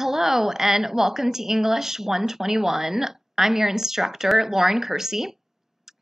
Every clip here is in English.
Hello and welcome to English 121. I'm your instructor, Lauren Kersey.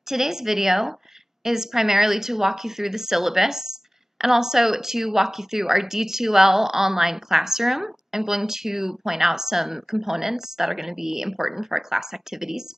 Today's video is primarily to walk you through the syllabus and also to walk you through our D2L online classroom. I'm going to point out some components that are going to be important for our class activities.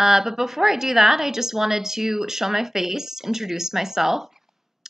Uh, but before I do that, I just wanted to show my face, introduce myself.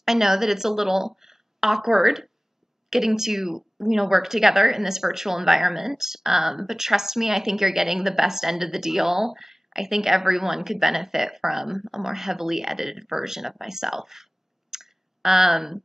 I know that it's a little awkward getting to you know work together in this virtual environment. Um, but trust me i think you're getting the best end of the deal. I think everyone could benefit from a more heavily edited version of myself. Um,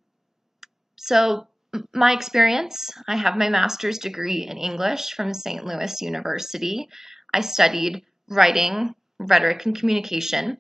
so my experience i have my master's degree in english from st louis university. I studied writing rhetoric and communication.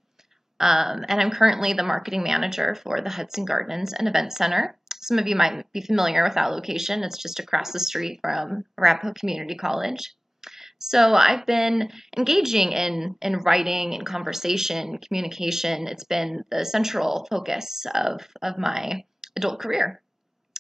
Um, and i'm currently the marketing manager for the hudson gardens and event center some of you might be familiar with that location. It's just across the street from Arapahoe Community College. So I've been engaging in in writing and conversation, communication. It's been the central focus of of my adult career.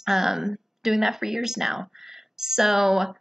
Um, doing that for years now. So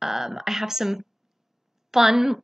um, I have some fun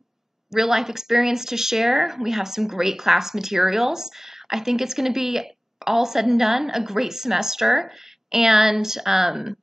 real life experience to share. We have some great class materials. I think it's going to be all said and done a great semester and um,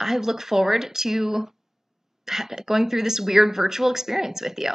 I look forward to going through this weird virtual experience with you.